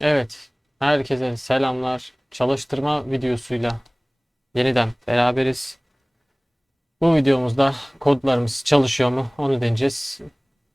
Evet, herkese selamlar. Çalıştırma videosuyla yeniden beraberiz. Bu videomuzda kodlarımız çalışıyor mu onu deneyeceğiz.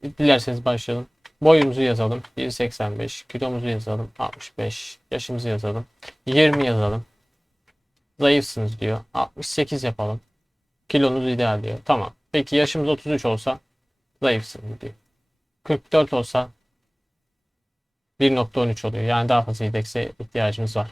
Dilerseniz başlayalım. Boyumuzu yazalım. 1.85. Kilomuzu yazalım. 65. Yaşımızı yazalım. 20 yazalım. Zayıfsınız diyor. 68 yapalım. Kilonuz ideal diyor. Tamam. Peki yaşımız 33 olsa zayıfsınız diyor. 44 olsa 1.13 oluyor. Yani daha fazla indekse ihtiyacımız var.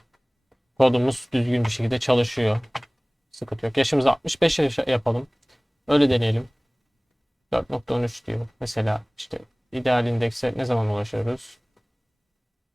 Kodumuz düzgün bir şekilde çalışıyor. Sıkıntı yok. Yaşımızı 65 yaş yapalım. Öyle deneyelim. 4.13 diyor. Mesela işte ideal indekse ne zaman ulaşıyoruz?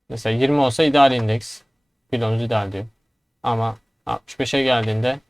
Mesela 20 olsa ideal indeks. Kilonuz ideal diyor. Ama 65'e geldiğinde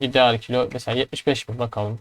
ideal kilo mesela 75 mi bakalım.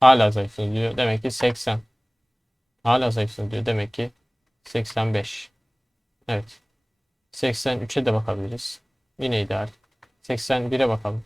Hala zayıfsınız diyor. Demek ki 80. Hala zayıfsınız diyor. Demek ki 85. Evet. 83'e de bakabiliriz. Yine ideal. 81'e bakalım.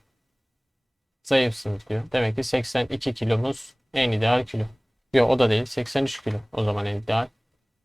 Zayıfsınız diyor. Demek ki 82 kilomuz en ideal kilo. Yok o da değil. 83 kilo. O zaman en ideal.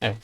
Evet.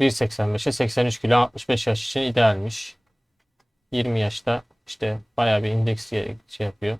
1.85'e 83 kilo 65 yaş için idealmiş. 20 yaşta işte bayağı bir indeks şey yapıyor.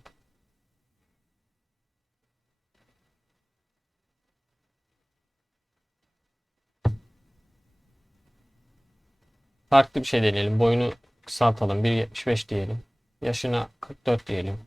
Farklı bir şey deneyelim. Boyunu kısaltalım. 1.75 diyelim. Yaşına 44 diyelim.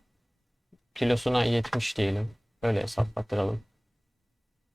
Kilosuna 70 diyelim. Öyle hesaplattıralım.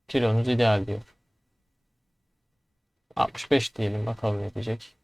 Kilonuz ideal diyor. 65 diyelim. Bakalım ne diyecek.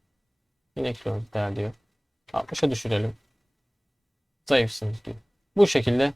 Yine kilonuz ideal diyor. 60'a düşürelim. Zayıfsınız diyor. Bu şekilde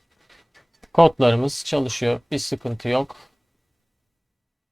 kodlarımız çalışıyor. Bir sıkıntı yok.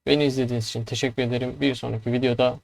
Beni izlediğiniz için teşekkür ederim. Bir sonraki videoda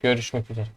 görüşmek üzere.